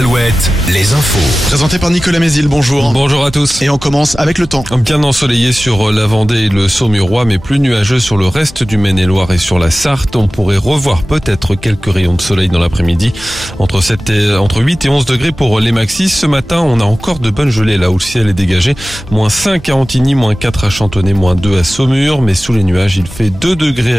al Alouette, les infos. Présenté par Nicolas Mézil, bonjour. Bonjour à tous. Et on commence avec le temps. Bien ensoleillé sur la Vendée et le Saumurois, mais plus nuageux sur le reste du Maine-et-Loire et sur la Sarthe. On pourrait revoir peut-être quelques rayons de soleil dans l'après-midi. Entre, 7 et, entre 8 et 11 degrés pour les maxis. Ce matin, on a encore de bonnes gelées là où le ciel est dégagé. Moins 5 à Antigny, moins 4 à Chantonnay, moins 2 à Saumur. Mais sous les nuages, il fait 2 degrés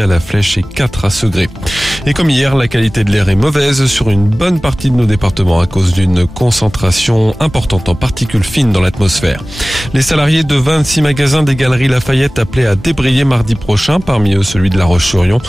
à la Flèche et 4 à Segré. Et comme hier, la qualité de l'air est mauvaise sur une bonne partie de nos départements à cause d'une concentration importante en particules fines dans l'atmosphère. Les salariés de 26 magasins des Galeries Lafayette appelés à débrayer mardi prochain, parmi eux celui de La Roche-sur-Yon.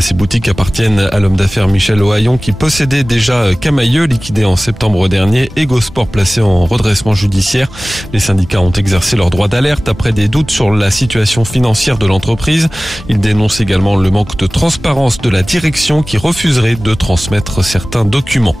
Ces boutiques appartiennent à l'homme d'affaires Michel Ohaillon qui possédait déjà Camailleux liquidé en septembre dernier et Gosport placé en redressement judiciaire. Les syndicats ont exercé leur droit d'alerte après des doutes sur la situation financière de l'entreprise. Ils dénoncent également le manque de transparence de la direction qui refuserait de transmettre certains documents.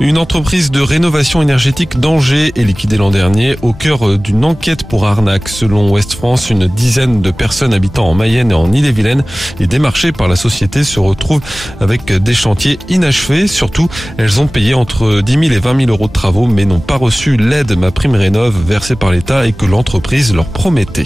Une entreprise de rénovation énergétique d'Angers est liquidée l'an dernier au cœur d'une enquête pour arnaque. Selon Ouest France, une dizaine de personnes habitant en Mayenne et en Ille-et-Vilaine et démarchées par la société se retrouvent avec des chantiers inachevés. Surtout, elles ont payé entre 10 000 et 20 000 euros de travaux mais n'ont pas reçu l'aide Ma Prime Rénov versée par l'État et que l'entreprise leur promettait.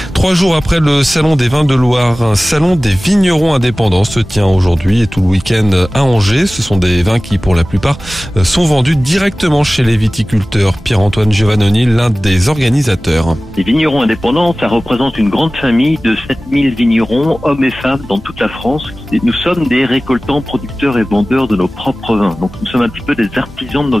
Trois jours après le Salon des vins de Loire, un salon des vignerons indépendants se tient aujourd'hui et tout le week-end à Angers. Ce sont des vins qui, pour la plupart, sont vendus directement chez les viticulteurs. Pierre-Antoine Giovannoni, l'un des organisateurs. Les vignerons indépendants, ça représente une grande famille de 7000 vignerons, hommes et femmes, dans toute la France. Nous sommes des récoltants, producteurs et vendeurs de nos propres vins. Donc nous sommes un petit peu des artisans de nos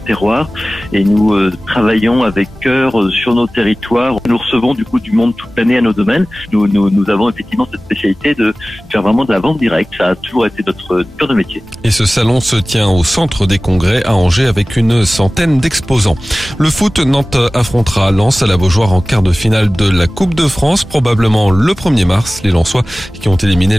terroirs et nous euh, travaillons avec cœur euh, sur nos territoires. Nous recevons du coup du monde toute l'année à nos domaines. Nous, nous, nous avons effectivement cette spécialité de faire vraiment de la vente directe. Ça a toujours été notre cœur de métier. Et ce salon se tient au centre des congrès à Angers avec une centaine d'exposants. Le foot, Nantes affrontera Lens à la Beaujoire en quart de finale de la Coupe de France, probablement le 1er mars. Les Lensois qui ont éliminé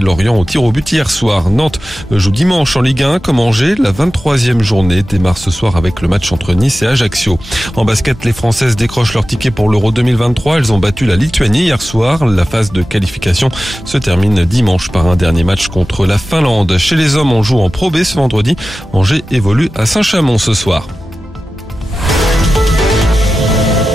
Lorient au tir au but hier soir. Nantes joue dimanche en Ligue 1 comme Angers. La 23e journée démarre ce soir avec le match entre Nice et Ajaccio. En basket, les Françaises décrochent leur ticket pour l'Euro 2023. Elles ont battu la Lituanie hier soir. La phase de qualification se termine dimanche par un dernier match contre la Finlande. Chez les hommes, on joue en Pro B ce vendredi. Angers évolue à Saint-Chamond ce soir.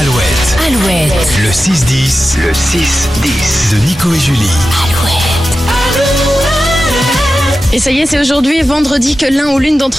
Alouette, Alouette, le 6-10, le 6-10 de Nico et Julie. Et ça y est, c'est aujourd'hui vendredi que l'un ou l'une d'entre